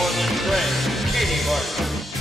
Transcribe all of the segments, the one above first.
Portland Trail, Katie Martin.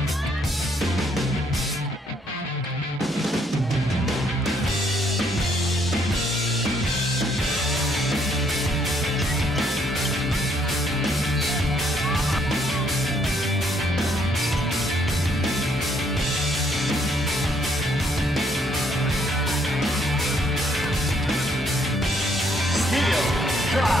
Steel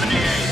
78.